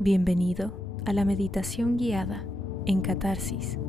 Bienvenido a la meditación guiada en Catarsis.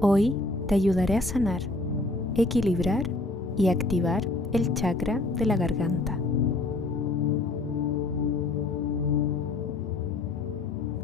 Hoy te ayudaré a sanar, equilibrar y activar el chakra de la garganta.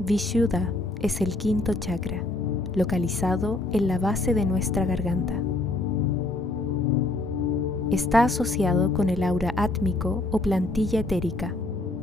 Vishuddha es el quinto chakra, localizado en la base de nuestra garganta está asociado con el aura átmico o plantilla etérica,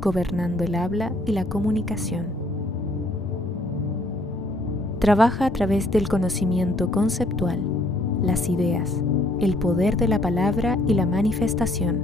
gobernando el habla y la comunicación. Trabaja a través del conocimiento conceptual, las ideas, el poder de la palabra y la manifestación.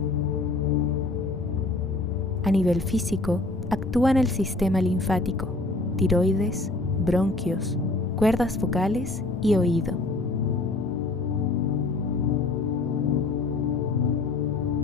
A nivel físico, actúa en el sistema linfático, tiroides, bronquios, cuerdas vocales y oído.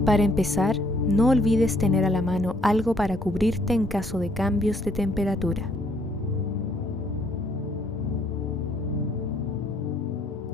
Para empezar, no olvides tener a la mano algo para cubrirte en caso de cambios de temperatura.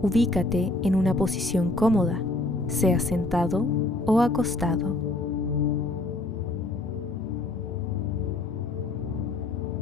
Ubícate en una posición cómoda, sea sentado o acostado.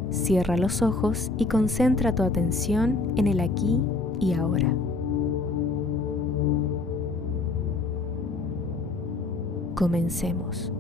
Cierra los ojos y concentra tu atención en el aquí y ahora. Comencemos.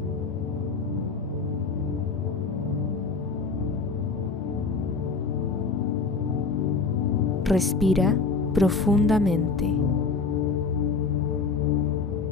Respira profundamente.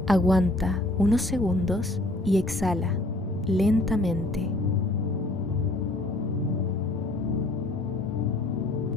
Aguanta unos segundos y exhala lentamente.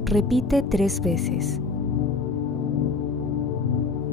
Repite tres veces.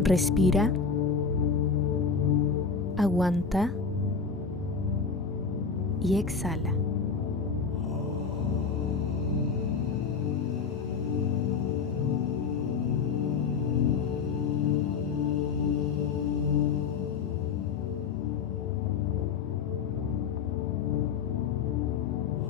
Respira aguanta y exhala.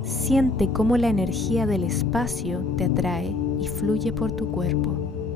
Siente cómo la energía del espacio te atrae y fluye por tu cuerpo.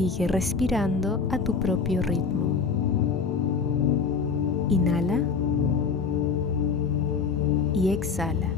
Sigue respirando a tu propio ritmo. Inhala y exhala.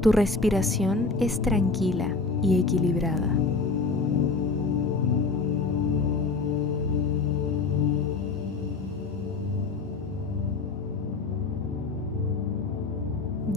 Tu respiración es tranquila y equilibrada.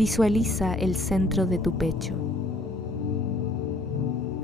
Visualiza el centro de tu pecho.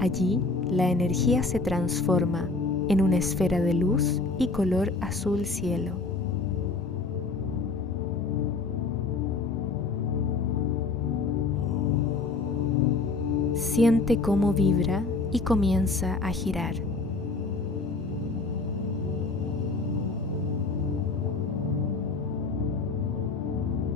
Allí la energía se transforma en una esfera de luz y color azul cielo. Siente cómo vibra y comienza a girar.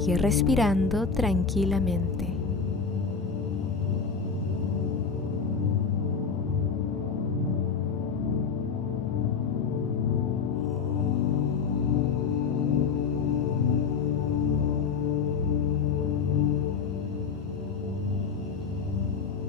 Sigue respirando tranquilamente.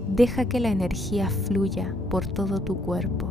Deja que la energía fluya por todo tu cuerpo.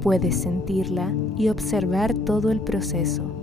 Puedes sentirla y observar todo el proceso.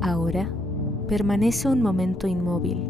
Ahora permanece un momento inmóvil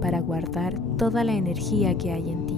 para guardar toda la energía que hay en ti.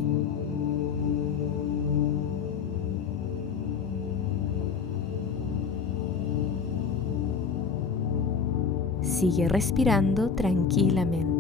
Sigue respirando tranquilamente.